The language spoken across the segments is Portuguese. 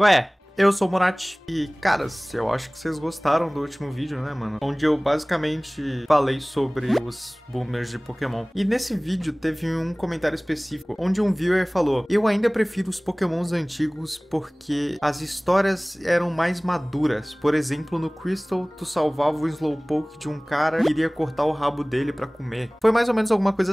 Qual é? Eu sou o Moratti e, caras, eu acho que vocês gostaram do último vídeo, né, mano? Onde eu basicamente falei sobre os boomers de Pokémon. E nesse vídeo teve um comentário específico onde um viewer falou: Eu ainda prefiro os Pokémons antigos porque as histórias eram mais maduras. Por exemplo, no Crystal, tu salvava o Slowpoke de um cara e iria cortar o rabo dele para comer. Foi mais ou menos alguma coisa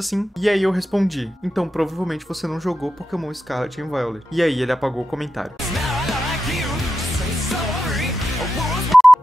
assim. E aí eu respondi: Então provavelmente você não jogou Pokémon Scarlet e Violet. E aí ele apagou o comentário.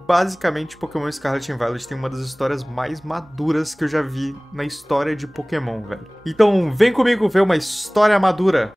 Basicamente, Pokémon Scarlet and Violet tem uma das histórias mais maduras que eu já vi na história de Pokémon, velho. Então, vem comigo ver uma história madura.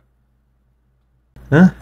Hã?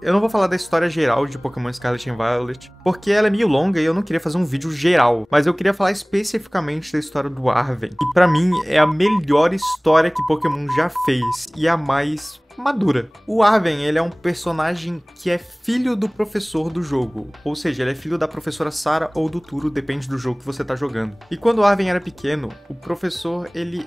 Eu não vou falar da história geral de Pokémon Scarlet and Violet, porque ela é meio longa e eu não queria fazer um vídeo geral, mas eu queria falar especificamente da história do Arven, que para mim é a melhor história que Pokémon já fez e a mais madura. O Arven, ele é um personagem que é filho do professor do jogo, ou seja, ele é filho da professora Sara ou do Turo, depende do jogo que você tá jogando. E quando o Arven era pequeno, o professor, ele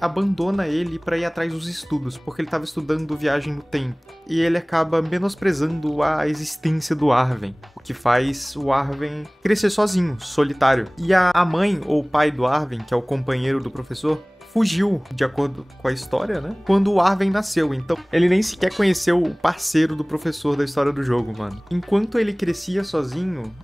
abandona ele para ir atrás dos estudos, porque ele estava estudando viagem no tempo. E ele acaba menosprezando a existência do Arven, o que faz o Arven crescer sozinho, solitário. E a mãe ou pai do Arven, que é o companheiro do professor, fugiu, de acordo com a história, né? Quando o Arven nasceu. Então, ele nem sequer conheceu o parceiro do professor da história do jogo, mano. Enquanto ele crescia sozinho,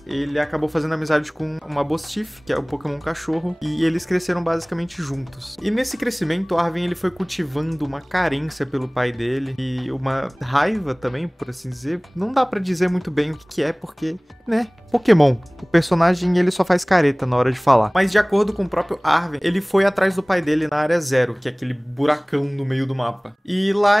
ele acabou fazendo amizade com uma Bostiff, que é o Pokémon cachorro, e eles cresceram basicamente juntos. E nesse crescimento, o Arven ele foi cultivando uma carência pelo pai dele e uma raiva também, por assim dizer. Não dá para dizer muito bem o que, que é, porque, né? Pokémon. O personagem ele só faz careta na hora de falar. Mas de acordo com o próprio Arven, ele foi atrás do pai dele na área zero, que é aquele buracão no meio do mapa. E lá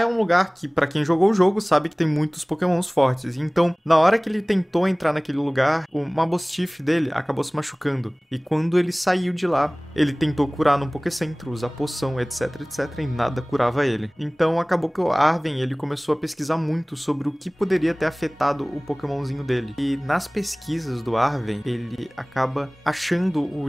é um lugar que, para quem jogou o jogo, sabe que tem muitos pokémons fortes. Então, na hora que ele tentou entrar naquele lugar, o Mabostiff dele acabou se machucando. E quando ele saiu de lá, ele tentou curar num Pokécentro, usar poção, etc, etc, e nada curava ele. Então, acabou que o Arven, ele começou a pesquisar muito sobre o que poderia ter afetado o Pokémonzinho dele. E nas pesquisas do Arven, ele acaba achando o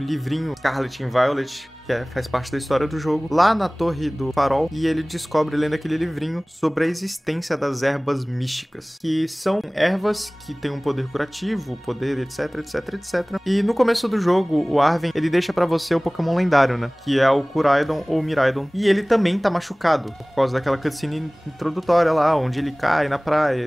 livrinho Scarlet and Violet, que é, faz parte da história do jogo, lá na Torre do Farol, e ele descobre lendo aquele livrinho sobre a existência das ervas místicas, que são ervas que têm um poder curativo, poder etc, etc, etc. E no começo do jogo, o Arven, ele deixa para você o Pokémon lendário, né? Que é o Kuraidon ou Miraidon. E ele também tá machucado, por causa daquela cutscene introdutória lá, onde ele cai na praia,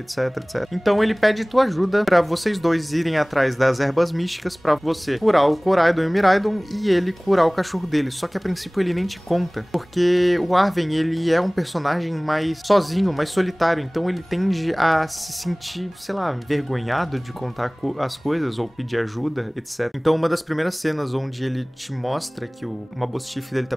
etc, etc. Então ele pede tua ajuda para vocês dois irem atrás das ervas místicas para você curar o Kuraidon e o Miraidon e ele curar o cachorro dele só que a princípio ele nem te conta, porque o Arven, ele é um personagem mais sozinho, mais solitário, então ele tende a se sentir, sei lá, envergonhado de contar as coisas ou pedir ajuda, etc. Então uma das primeiras cenas onde ele te mostra que o Mabostiff dele tá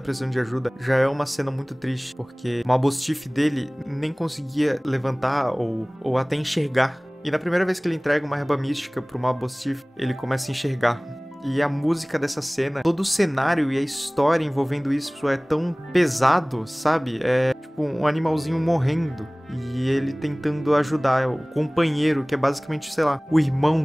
precisando de ajuda, já é uma cena muito triste, porque o Mabostiff dele nem conseguia levantar ou, ou até enxergar e na primeira vez que ele entrega uma erva mística pro Mabostiff, ele começa a enxergar e a música dessa cena, todo o cenário e a história envolvendo isso é tão pesado, sabe? É tipo um animalzinho morrendo e ele tentando ajudar o companheiro, que é basicamente, sei lá, o irmão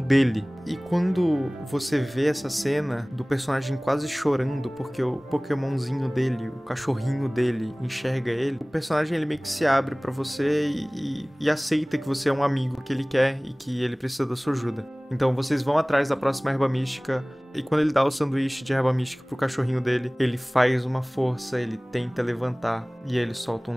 dele. E quando você vê essa cena do personagem quase chorando porque o Pokémonzinho dele, o cachorrinho dele, enxerga ele, o personagem ele meio que se abre para você e, e, e aceita que você é um amigo que ele quer e que ele precisa da sua ajuda. Então vocês vão atrás da próxima erva mística e quando ele dá o sanduíche de erva mística pro cachorrinho dele, ele faz uma força, ele tenta levantar e ele solta um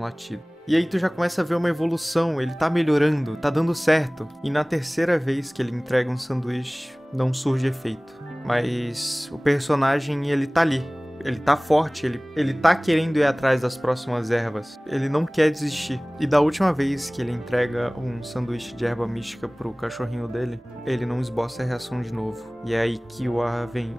latido. E aí tu já começa a ver uma evolução, ele tá melhorando, tá dando certo. E na terceira vez que ele entrega um sanduíche, não surge efeito. Mas o personagem, ele tá ali. Ele tá forte, ele, ele tá querendo ir atrás das próximas ervas. Ele não quer desistir. E da última vez que ele entrega um sanduíche de erva mística pro cachorrinho dele, ele não esboça a reação de novo. E é aí que o Arven,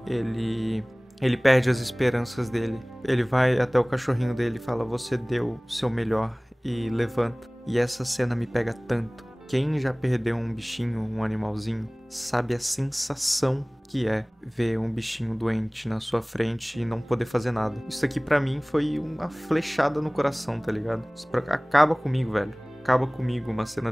ele ele perde as esperanças dele. Ele vai até o cachorrinho dele e fala: Você deu o seu melhor e levanta. E essa cena me pega tanto. Quem já perdeu um bichinho, um animalzinho, sabe a sensação que é ver um bichinho doente na sua frente e não poder fazer nada. Isso aqui para mim foi uma flechada no coração, tá ligado? Isso acaba comigo, velho. Acaba comigo uma cena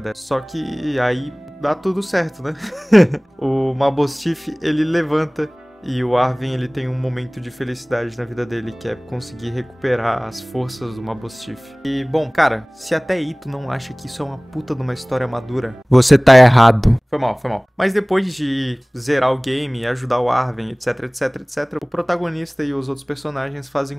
dessa. Só que aí dá tudo certo, né? o Mabostiff, ele levanta E o Arvin, ele tem um momento de felicidade na vida dele, que é conseguir recuperar as forças do Mabostiff. E, bom, cara, se até tu não acha que isso é uma puta de uma história madura, você tá errado. Foi mal, foi mal. Mas depois de zerar o game e ajudar o Arven, etc, etc, etc, o protagonista e os outros personagens fazem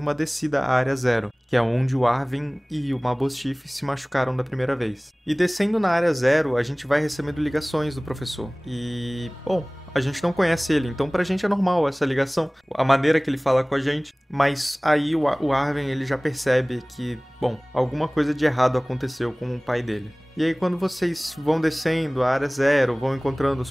uma descida à área zero, que é onde o Arven e o Mabostiff se machucaram da primeira vez. E descendo na área zero, a gente vai recebendo ligações do professor. E, bom, a gente não conhece ele, então pra gente é normal essa ligação, a maneira que ele fala com a gente, mas aí o, o Arven ele já percebe que, bom, alguma coisa de errado aconteceu com o pai dele. E aí quando vocês vão descendo a área zero, vão encontrando os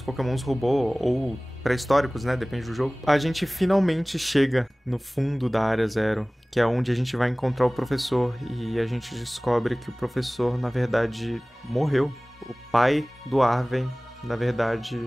pokémons robô ou pré-históricos, né, depende do jogo, a gente finalmente chega no fundo da área zero, que é onde a gente vai encontrar o professor e a gente descobre que o professor na verdade morreu. O pai do Arven, na verdade,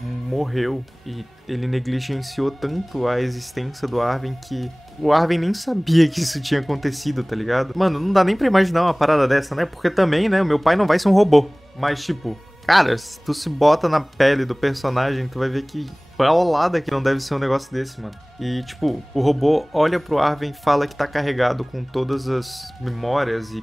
morreu e ele negligenciou tanto a existência do Arven que o Arven nem sabia que isso tinha acontecido, tá ligado? Mano, não dá nem pra imaginar uma parada dessa, né? Porque também, né, o meu pai não vai ser um robô. Mas, tipo, cara, se tu se bota na pele do personagem, tu vai ver que paulada que não deve ser um negócio desse, mano. E, tipo, o robô olha pro Arven e fala que tá carregado com todas as memórias e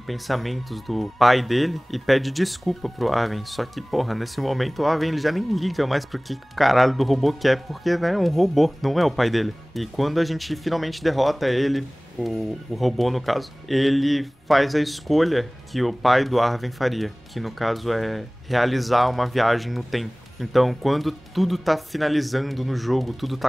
pensamentos do pai dele e pede desculpa pro Arven. Só que, porra, nesse momento o Arven ele já nem liga mais pro que o caralho do robô quer, porque, né, é um robô, não é o pai dele. E quando a gente finalmente derrota ele, o, o, robô no caso, ele faz a escolha que o pai do Arven faria, que no caso é realizar uma viagem no tempo. Então, quando tudo tá finalizando no jogo, tudo tá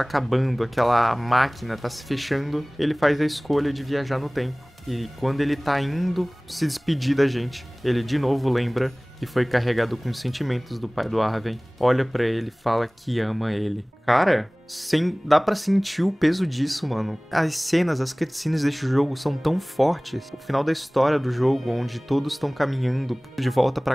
acabando, aquela máquina tá se fechando, ele faz a escolha de viajar no tempo. E quando ele tá indo se despedir da gente, ele de novo lembra que foi carregado com os sentimentos do pai do Arven, olha para ele, fala que ama ele. Cara, sem dá para sentir o peso disso, mano. As cenas, as cutscenes deste jogo são tão fortes. O final da história do jogo, onde todos estão caminhando de volta para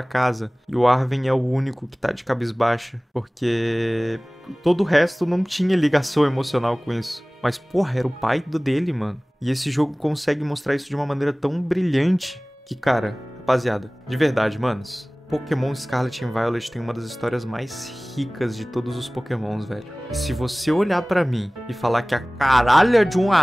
casa e o Arven é o único que tá de cabisbaixa, porque todo o resto não tinha ligação emocional com isso. Mas porra, era o pai do dele, mano. E esse jogo consegue mostrar isso de uma maneira tão brilhante que, cara, rapaziada, de verdade, manos, Pokémon Scarlet e Violet tem uma das histórias mais ricas de todos os Pokémons, velho. E se você olhar para mim e falar que a caralha de uma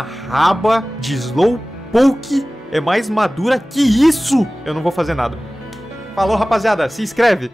raba de Slowpoke é mais madura que isso, eu não vou fazer nada. Falou, rapaziada, se inscreve!